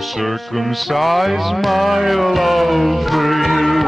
circumcise my love for you.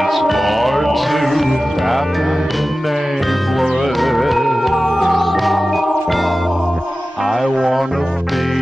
It's far too vapid and nameless. I wanna be.